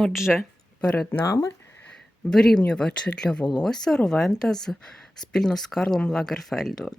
Отже, перед нами вирівнювач для волосся Ровента спільно з Карлом Лагерфельдом.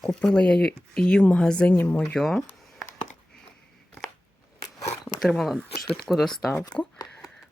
Купила я її в магазині Мойо. Отримала швидку доставку,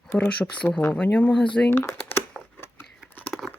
хороше обслуговування в магазині,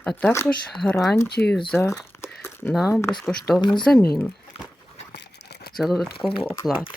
а також гарантію за, на безкоштовну заміну за додаткову оплату.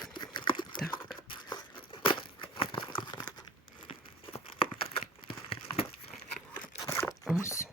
Ось.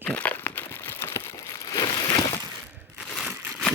Я.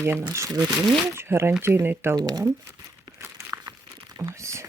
Є наш вирівнювач, гарантійний талон. Ось.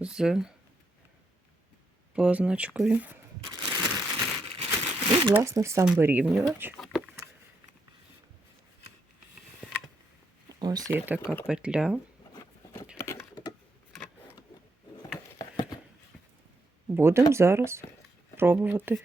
З позначкою. І, власне, сам вирівнювач. Ось є така петля. Будемо зараз пробувати.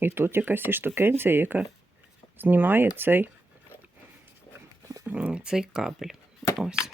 І тут якась і штукенція, яка знімає цей, цей кабель. Ось.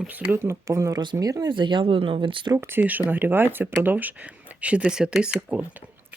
Абсолютно повнорозмірний, заявлено в інструкції, що нагрівається впродовж 60 секунд.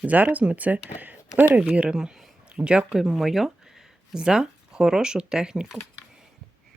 Зараз ми це перевіримо. Дякуємо моє за хорошу техніку.